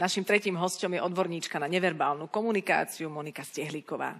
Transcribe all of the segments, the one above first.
Našim tretím hostom je odborníčka na neverbálnu komunikáciu Monika Stehlíková.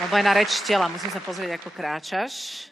Lebo aj na reč tela, musím sa pozrieť, ako kráčaš.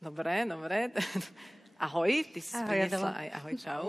Dobre, dobre. Ahoj, ty si ahoj, priniesla aj ahoj, čau.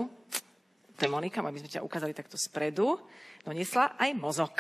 To je Monika, aby sme ťa ukázali takto spredu. Doniesla aj mozog.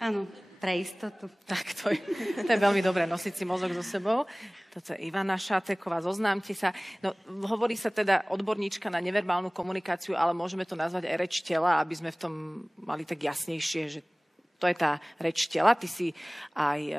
Áno, pre istotu. Tak, to je, to je veľmi dobré, nosiť si mozog so sebou. Toto je Ivana Šateková, zoznámte sa. No, hovorí sa teda odborníčka na neverbálnu komunikáciu, ale môžeme to nazvať aj reč tela, aby sme v tom mali tak jasnejšie, že to je tá reč tela. Ty si aj e,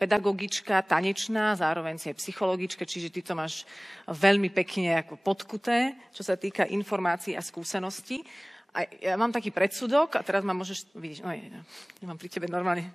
pedagogička, tanečná, zároveň si aj psychologička, čiže ty to máš veľmi pekne ako podkuté, čo sa týka informácií a skúseností. A ja mám taký predsudok a teraz ma môžeš... Vidíš, no ja, ja mám pri tebe normálne...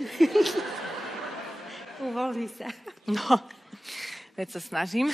Uvoľni sa. No, veď sa snažím.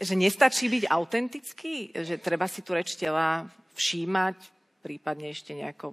že nestačí byť autentický, že treba si tu reč tela všímať, prípadne ešte nejako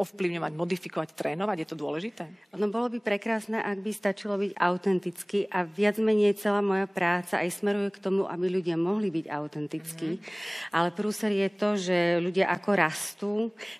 ovplyvňovať, modifikovať, trénovať? Je to dôležité? No bolo by prekrásne, ak by stačilo byť autentický a viac menej celá moja práca aj smeruje k tomu, aby ľudia mohli byť autentickí. Mm-hmm. Ale prúser je to, že ľudia ako rastú,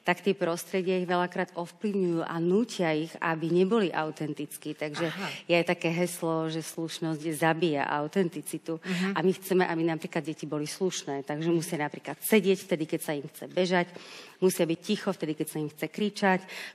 tak tie prostredie ich veľakrát ovplyvňujú a nútia ich, aby neboli autentickí. Takže Aha. je aj také heslo, že slušnosť zabíja autenticitu. Mm-hmm. A my chceme, aby napríklad deti boli slušné. Takže musia napríklad sedieť vtedy, keď sa im chce bežať, musia byť ticho vtedy, keď sa im chce kričať,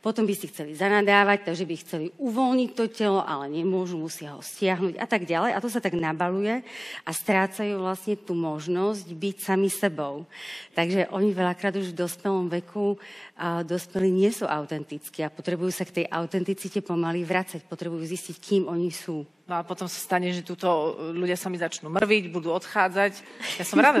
potom by si chceli zanadávať, takže by chceli uvoľniť to telo, ale nemôžu, musia ho stiahnuť a tak ďalej. A to sa tak nabaluje a strácajú vlastne tú možnosť byť sami sebou. Takže oni veľakrát už v dospelom veku a dospelí nie sú autentickí a potrebujú sa k tej autenticite pomaly vracať, potrebujú zistiť, kým oni sú. No a potom sa stane, že túto ľudia sa mi začnú mrviť, budú odchádzať. Ja som rada,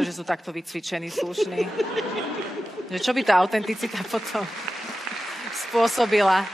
že sú takto vycvičení, slušní. Že čo by tá autenticita potom spôsobila?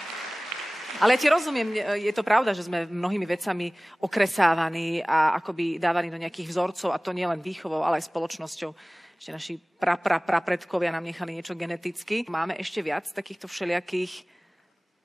Ale ja ti rozumiem, je to pravda, že sme mnohými vecami okresávaní a akoby dávaní do nejakých vzorcov, a to nie len výchovou, ale aj spoločnosťou. Ešte naši pra, pra, prapredkovia nám nechali niečo geneticky. Máme ešte viac takýchto všelijakých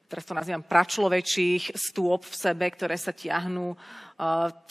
teraz to nazývam pračlovečích stôp v sebe, ktoré sa tiahnú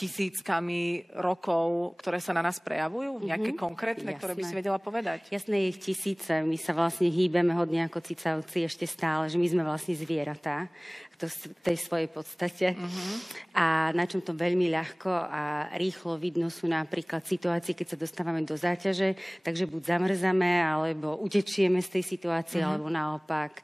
tisíckami rokov, ktoré sa na nás prejavujú? Mm-hmm. Nejaké konkrétne, Jasné. ktoré by si vedela povedať? Jasné, ich tisíce. My sa vlastne hýbeme hodne ako cicavci ešte stále, že my sme vlastne zvieratá v tej svojej podstate. Mm-hmm. A na čom to veľmi ľahko a rýchlo vidno sú napríklad situácie, keď sa dostávame do záťaže, takže buď zamrzame, alebo utečieme z tej situácie, mm-hmm. alebo naopak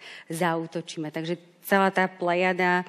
zautočíme. Takže celá tá plejada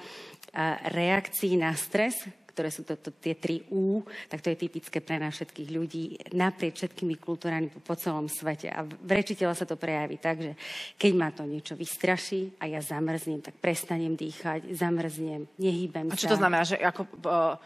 reakcií na stres, ktoré sú to, to, tie tri U, tak to je typické pre nás všetkých ľudí naprieč všetkými kultúrami po, po celom svete. A v reči tela sa to prejaví tak, že keď ma to niečo vystraší a ja zamrznem, tak prestanem dýchať, zamrznem, nehýbem sa. A čo to znamená, že ako... Uh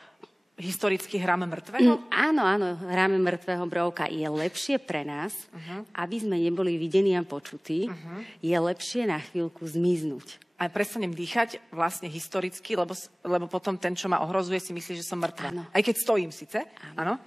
historicky hráme mŕtvého? Mm, áno, áno, hráme mŕtvého brovka. Je lepšie pre nás, uh-huh. aby sme neboli videní a počutí, uh-huh. je lepšie na chvíľku zmiznúť a prestanem dýchať vlastne historicky, lebo, lebo potom ten, čo ma ohrozuje, si myslí, že som mŕtva. Áno. Aj keď stojím síce, áno?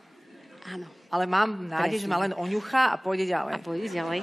Áno. Ale mám nádej, Presne. že ma len oňuchá a pôjde ďalej. A pôjde ďalej.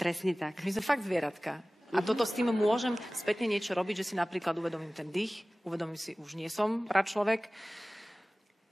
Presne tak. My sme fakt zvieratka. A uh-huh. toto s tým môžem spätne niečo robiť, že si napríklad uvedomím ten dých, uvedomím si, už nie som pračlovek,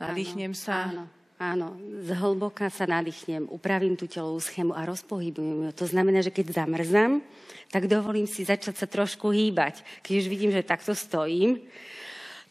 nadýchnem sa. Áno. Áno, zhlboka sa nadýchnem, upravím tú telovú schému a rozpohybujem ju. To znamená, že keď zamrzam, tak dovolím si začať sa trošku hýbať. Keď už vidím, že takto stojím,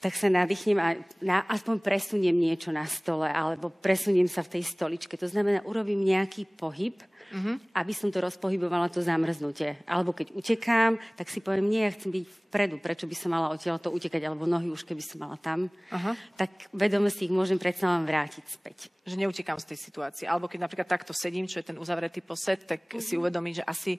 tak sa nadýchnem a na, aspoň presuniem niečo na stole alebo presuniem sa v tej stoličke. To znamená, urobím nejaký pohyb, uh-huh. aby som to rozpohybovala, to zamrznutie. Alebo keď utekám, tak si poviem, nie, ja chcem byť vpredu, prečo by som mala odtiaľ to utekať, alebo nohy už keby som mala tam. Uh-huh. Tak vedome si ich môžem predsa len vrátiť späť. Že neutekám z tej situácie. Alebo keď napríklad takto sedím, čo je ten uzavretý posed, tak uh-huh. si uvedomím, že asi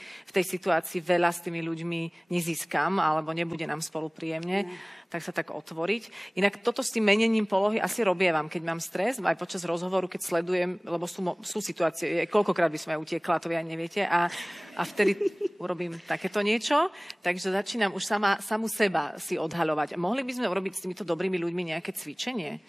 v tej situácii veľa s tými ľuďmi nezískam, alebo nebude nám spolu príjemne. Uh-huh tak sa tak otvoriť. Inak toto s tým menením polohy asi robievam, keď mám stres, aj počas rozhovoru, keď sledujem, lebo sú, sú situácie, koľkokrát by som aj vy ani neviete, a, a vtedy urobím takéto niečo, takže začínam už sama, samú seba si odhaľovať. Mohli by sme urobiť s týmito dobrými ľuďmi nejaké cvičenie?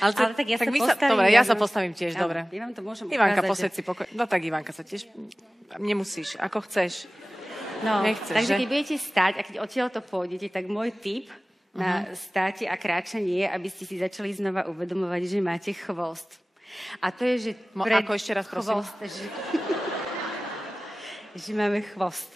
Ale, to, ale tak ja tak sa postavím. Sa, dobre, ja sa postavím tiež, ja, dobre. Ja vám to môžem Ivanka, posed si pokoj. No tak Ivanka sa tiež... Nemusíš, ako chceš. No, Nechceš, takže že? keď budete stať a keď odtiaľ to pôjdete, tak môj tip na uh-huh. státe a kráčanie, aby ste si začali znova uvedomovať, že máte chvost. A to je, že... Mo, ako ešte raz, prosím? Chvost, že, že máme chvost.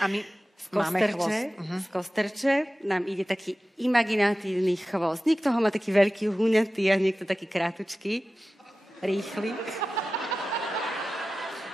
A my z kosterče, uh-huh. z kosterče nám ide taký imaginatívny chvost. Niekto ho má taký veľký, húňatý a niekto taký krátučký, rýchly.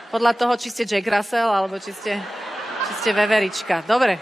Podľa toho, či ste Jack Russell, alebo či ste, či ste veverička. Dobre.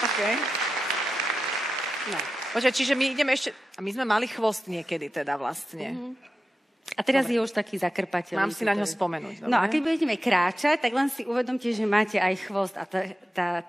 OK. No. Počkaj, čiže my ideme ešte... A my sme mali chvost niekedy teda vlastne. Mm-hmm. A teraz dobre. je už taký zakrpateľný. Mám si na ňo spomenúť. Dobre? No a keď budeme kráčať, tak len si uvedomte, že máte aj chvost a tá, tá,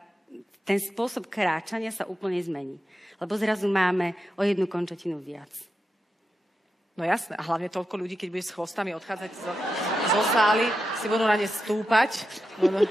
ten spôsob kráčania sa úplne zmení. Lebo zrazu máme o jednu končatinu viac. No jasné, a hlavne toľko ľudí, keď bude s chvostami odchádzať zo, zo sály, si budú na ne stúpať. Budú...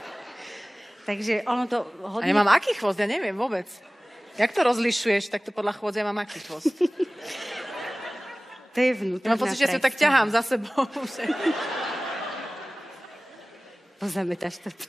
Takže ono to hodne... A ja mám aký chvost? Ja neviem vôbec. Jak to rozlišuješ? Tak to podľa chôdze ja mám aký chvost? to je vnútorná ja mám pocit, že si tak ťahám za sebou. Že... Pozametáš to tu.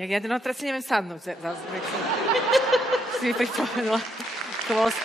Jak ja no, teraz si neviem sadnúť. Zase, si mi pripomenula chvost.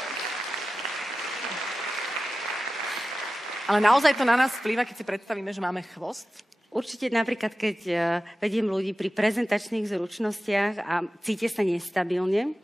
Ale naozaj to na nás vplýva, keď si predstavíme, že máme chvost? Určite napríklad, keď e, vediem ľudí pri prezentačných zručnostiach a cítia sa nestabilne,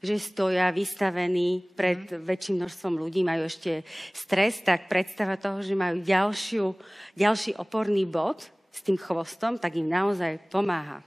že stoja vystavení pred mm. väčším množstvom ľudí, majú ešte stres, tak predstava toho, že majú ďalšiu, ďalší oporný bod s tým chvostom, tak im naozaj pomáha.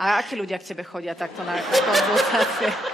A akí ľudia k tebe chodia takto na konzultácie?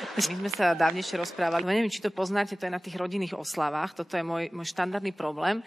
My sme sa dávnejšie rozprávali, no neviem, či to poznáte, to je na tých rodinných oslavách, toto je môj, môj štandardný problém,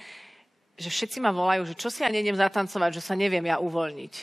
že všetci ma volajú, že čo si ja nejdem zatancovať, že sa neviem ja uvoľniť.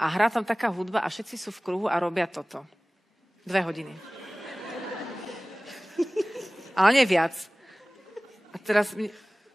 A hrá tam taká hudba a všetci sú v kruhu a robia toto. Dve hodiny. Ale nie viac. A teraz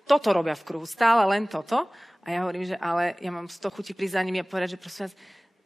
toto robia v kruhu, stále len toto. A ja hovorím, že ale ja mám z toho chuti prísť za nimi a povedať, že prosím vás,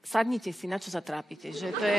sadnite si, na čo sa trápite. Že to je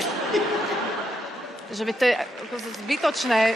že to je zbytočné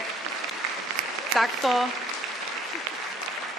takto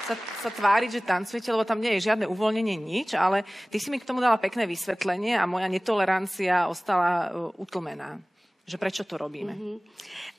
sa, sa tváriť, že tancujete, lebo tam nie je žiadne uvoľnenie, nič, ale ty si mi k tomu dala pekné vysvetlenie a moja netolerancia ostala uh, utlmená. Že prečo to robíme? Mm-hmm.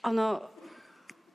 Ono,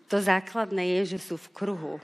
to základné je, že sú v kruhu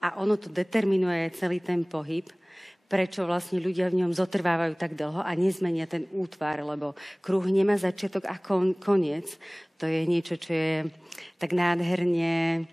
a ono to determinuje celý ten pohyb prečo vlastne ľudia v ňom zotrvávajú tak dlho a nezmenia ten útvar, lebo kruh nemá začiatok a kon, koniec. To je niečo, čo je tak nádherne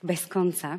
bez konca.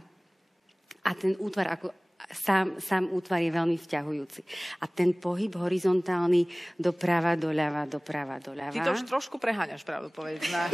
A ten útvar ako sám, sám útvar je veľmi vťahujúci. A ten pohyb horizontálny doprava, doľava, doprava, doľava. Ty to už trošku preháňaš, pravdu povedať, na,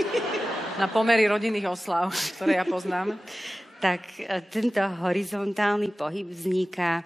na pomery rodinných oslav, ktoré ja poznám. tak e, tento horizontálny pohyb vzniká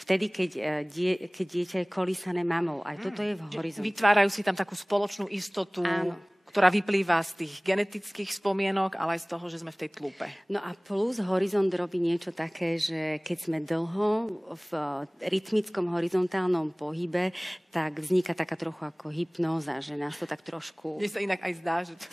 vtedy, keď, e, die, keď dieťa je kolísané mamou. Aj toto je v mm. horizonte. Vytvárajú si tam takú spoločnú istotu, Áno. ktorá vyplýva z tých genetických spomienok, ale aj z toho, že sme v tej tlúpe. No a plus horizont robí niečo také, že keď sme dlho v rytmickom horizontálnom pohybe, tak vzniká taká trochu ako hypnóza, že nás to tak trošku... Mne sa inak aj zdá, že to...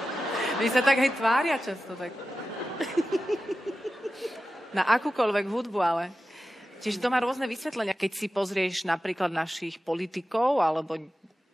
Mne sa tak aj tvária často. Tak... Na akúkoľvek hudbu, ale Čiže to má rôzne vysvetlenia. Keď si pozrieš napríklad našich politikov alebo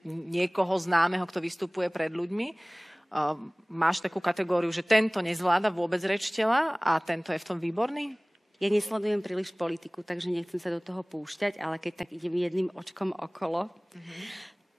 niekoho známeho, kto vystupuje pred ľuďmi, uh, máš takú kategóriu, že tento nezvláda vôbec reč tela a tento je v tom výborný? Ja nesledujem príliš politiku, takže nechcem sa do toho púšťať, ale keď tak idem jedným očkom okolo, mm-hmm.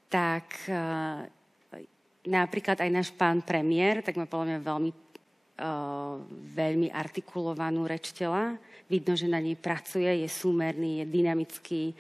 tak uh, napríklad aj náš pán premiér, tak má podľa mňa veľmi, veľmi artikulovanú reč tela Vidno, že na nej pracuje, je súmerný, je dynamický,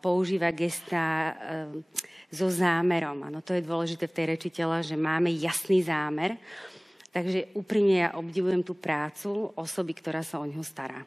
používa gesta so zámerom. Ano, to je dôležité v tej reči tela, že máme jasný zámer. Takže úprimne ja obdivujem tú prácu osoby, ktorá sa o ňo stará.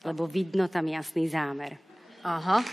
Lebo vidno tam jasný zámer. Aha.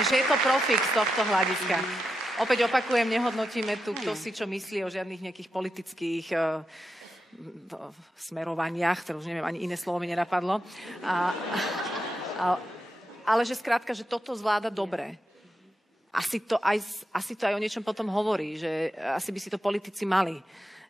Čiže je to profik z tohto hľadiska. Mm. Opäť opakujem, nehodnotíme tu, kto si čo myslí o žiadnych nejakých politických uh, smerovaniach, ktoré už neviem, ani iné slovo mi nenapadlo. A, a, ale že skrátka, že toto zvláda dobre. Asi to, aj, asi to aj o niečom potom hovorí, že asi by si to politici mali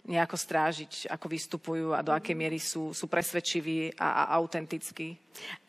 nejako strážiť, ako vystupujú a do akej miery sú, sú presvedčiví a, a autentickí.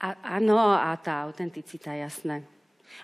A, áno, a tá autenticita, jasné.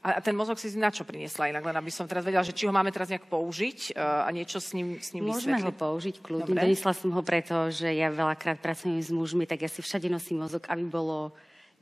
A ten mozog si na čo priniesla inak, len aby som teraz vedela, že či ho máme teraz nejak použiť uh, a niečo s ním, s ním Môžeme vysvetliť. ho použiť kľudne. Donesla som ho preto, že ja veľakrát pracujem s mužmi, tak ja si všade nosím mozog, aby bolo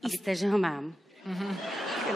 isté, že ho mám. Uh-huh.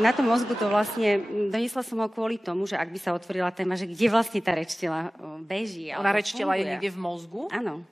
Na tom mozgu to vlastne, doniesla som ho kvôli tomu, že ak by sa otvorila téma, že kde vlastne tá rečtela beží. Ona rečtela je niekde v mozgu? Áno.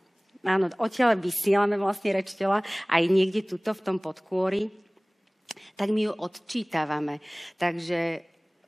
Áno, odtiaľ vysielame vlastne rečtela aj niekde tuto v tom podkôri tak my ju odčítavame. Takže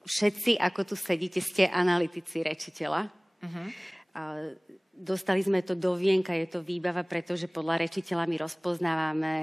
všetci, ako tu sedíte, ste analytici rečiteľa. Uh-huh. A dostali sme to do vienka, je to výbava, pretože podľa rečiteľa my rozpoznávame,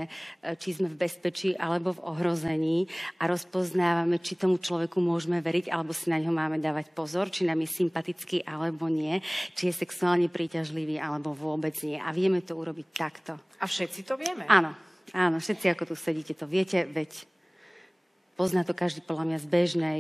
e, či sme v bezpečí alebo v ohrození a rozpoznávame, či tomu človeku môžeme veriť alebo si na ňo máme dávať pozor, či nám je sympatický alebo nie, či je sexuálne príťažlivý alebo vôbec nie. A vieme to urobiť takto. A všetci to vieme? Áno, áno, všetci, ako tu sedíte, to viete, veď Pozná to každý podľa mňa z bežnej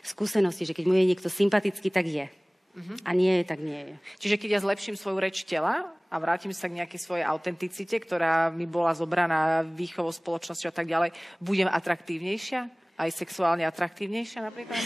skúsenosti, že keď mu je niekto sympatický, tak je. Uh-huh. A nie je, tak nie je. Čiže keď ja zlepším svoju reč tela a vrátim sa k nejakej svojej autenticite, ktorá mi bola zobraná výchovou spoločnosťou a tak ďalej, budem atraktívnejšia? Aj sexuálne atraktívnejšia napríklad?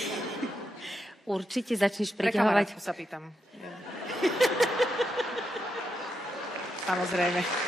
Určite začneš priťahovať... sa pýtam. Samozrejme.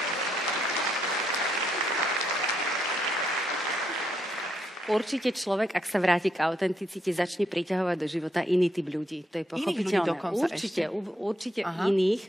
Určite človek, ak sa vráti k autenticite, začne priťahovať do života iný typ ľudí. To je pochopiteľné. určite, ešte. určite Aha. iných.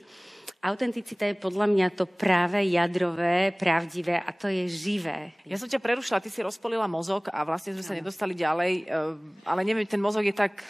Autenticita je podľa mňa to práve jadrové, pravdivé a to je živé. Ja som ťa prerušila, ty si rozpolila mozog a vlastne sme sa nedostali ďalej, eh, ale neviem, ten mozog je tak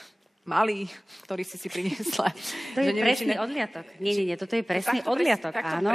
malý, ktorý si si priniesla. To je neviem, presný ne... odliatok. Nie, nie, nie, toto je presný takto odliatok, takto áno.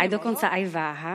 Aj dokonca mozog? aj váha.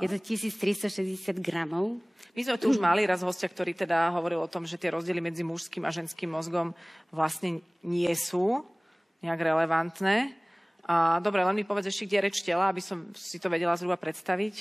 Je to 1360 gramov. My sme tu už mali raz hostia, ktorý teda hovoril o tom, že tie rozdiely medzi mužským a ženským mozgom vlastne nie sú nejak relevantné. A dobre, len mi povedz ešte, kde je reč tela, aby som si to vedela zhruba predstaviť.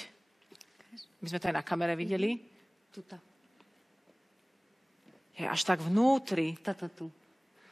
My sme to aj na kamere videli. Tuto. Je až tak vnútri. Toto tu.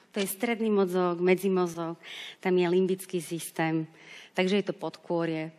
To je stredný mozog, medzimozog, tam je limbický systém, takže je to podkôrie,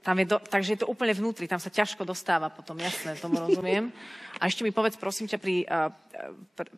tam je do, takže je to úplne vnútri, tam sa ťažko dostáva potom, jasné, tomu rozumiem. A ešte mi povedz, prosím ťa, pri uh,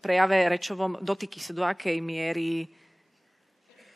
prejave rečovom dotyky sa do akej miery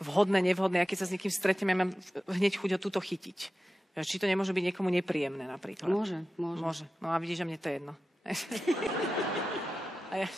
vhodné, nevhodné, aké sa s niekým stretneme, mám hneď chuť ho túto chytiť. Či to nemôže byť niekomu nepríjemné napríklad? Môže, môže. Môže. No a vidíš, že mne to je jedno. a ja,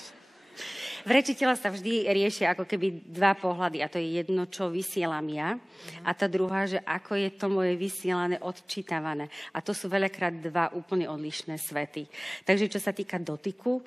v reči tela sa vždy riešia ako keby dva pohľady a to je jedno, čo vysielam ja a tá druhá, že ako je to moje vysielané odčítavané. A to sú veľakrát dva úplne odlišné svety. Takže čo sa týka dotyku,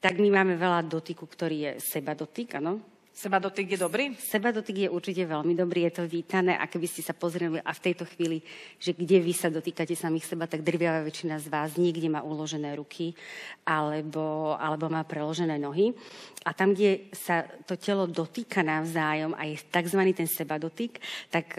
tak my máme veľa dotyku, ktorý je seba dotyk, ano? Seba dotyk je dobrý? Seba dotyk je určite veľmi dobrý, je to vítané a keby ste sa pozreli a v tejto chvíli, že kde vy sa dotýkate samých seba, tak drviavá väčšina z vás niekde má uložené ruky alebo, alebo má preložené nohy. A tam, kde sa to telo dotýka navzájom a je tzv. ten seba dotyk, tak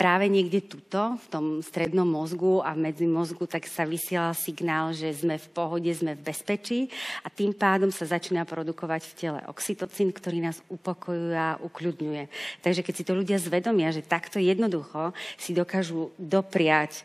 práve niekde tuto, v tom strednom mozgu a v medzimozgu, tak sa vysiela signál, že sme v pohode, sme v bezpečí a tým pádom sa začína produkovať v tele oxytocín, ktorý nás upokojuje a ukľudňuje. Takže keď si to ľudia zvedomia, že takto jednoducho si dokážu dopriať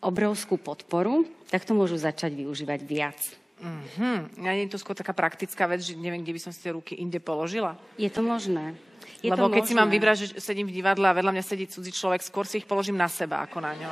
obrovskú podporu, tak to môžu začať využívať viac. Mm-hmm. Ja nie je to skôr taká praktická vec, že neviem, kde by som si tie ruky inde položila. Je to možné. Je Lebo keď možné. si mám vybrať, že sedím v divadle a vedľa mňa sedí cudzí človek, skôr si ich položím na seba ako na ňo.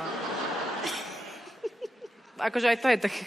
akože aj to je také...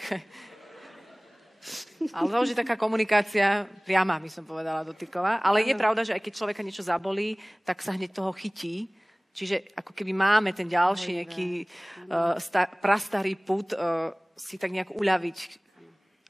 Ale to už je taká komunikácia priama, by som povedala, dotyková. Ale je pravda, že aj keď človeka niečo zabolí, tak sa hneď toho chytí. Čiže ako keby máme ten ďalší nejaký uh, star, prastarý put uh, si tak nejak uľaviť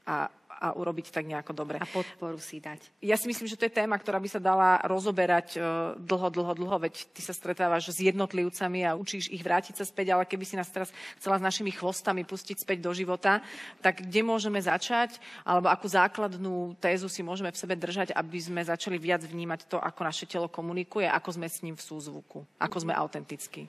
a a urobiť tak nejako dobre. A podporu si dať. Ja si myslím, že to je téma, ktorá by sa dala rozoberať uh, dlho, dlho, dlho, veď ty sa stretávaš s jednotlivcami a učíš ich vrátiť sa späť, ale keby si nás teraz chcela s našimi chvostami pustiť späť do života, tak kde môžeme začať, alebo akú základnú tézu si môžeme v sebe držať, aby sme začali viac vnímať to, ako naše telo komunikuje, ako sme s ním v súzvuku, ako sme autentickí.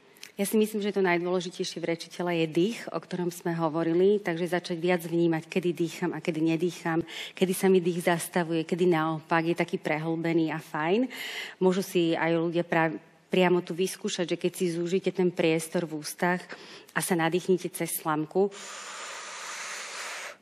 Ja si myslím, že to najdôležitejšie v reči tela je dých, o ktorom sme hovorili, takže začať viac vnímať, kedy dýcham a kedy nedýcham, kedy sa mi dých zastavuje, kedy naopak je taký prehlbený a fajn. Môžu si aj ľudia pra- priamo tu vyskúšať, že keď si zúžite ten priestor v ústach a sa nadýchnite cez slamku,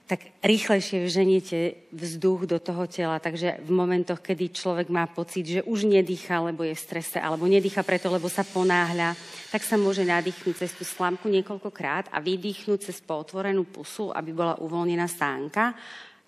tak rýchlejšie vženiete vzduch do toho tela. Takže v momentoch, kedy človek má pocit, že už nedýcha, lebo je v strese, alebo nedýcha preto, lebo sa ponáhľa, tak sa môže nadýchnuť cez tú slamku niekoľkokrát a vydýchnuť cez potvorenú pusu, aby bola uvoľnená stánka.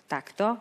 Takto.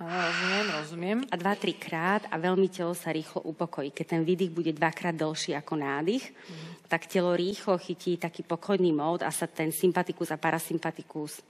Rozumiem, rozumiem. A dva, tri krát a veľmi telo sa rýchlo upokojí. Keď ten výdych bude dvakrát dlhší ako nádych, mm tak telo rýchlo chytí taký pokojný mód a sa ten sympatikus a parasympatikus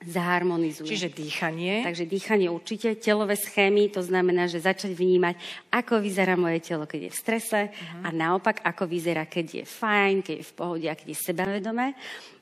zaharmonizujú. Čiže dýchanie. Takže dýchanie určite. Telové schémy, to znamená, že začať vnímať, ako vyzerá moje telo, keď je v strese uh-huh. a naopak, ako vyzerá, keď je fajn, keď je v pohode a keď je sebavedomé.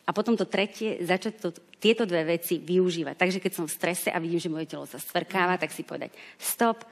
A potom to tretie, začať to, tieto dve veci využívať. Takže keď som v strese a vidím, že moje telo sa stvrkáva, tak si povedať stop.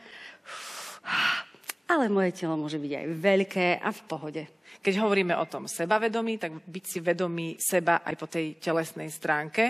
Ale moje telo môže byť aj veľké a v pohode. Keď hovoríme o tom sebavedomí, tak byť si vedomí seba aj po tej telesnej stránke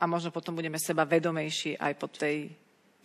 a možno potom budeme seba vedomejší aj po tej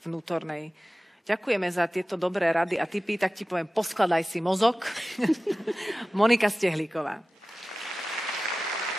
vnútornej. Ďakujeme za tieto dobré rady a tipy, tak ti poviem, poskladaj si mozog. Monika Stehlíková.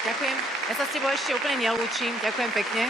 Ďakujem. Ja sa s tebou ešte úplne nelúčim. Ďakujem pekne.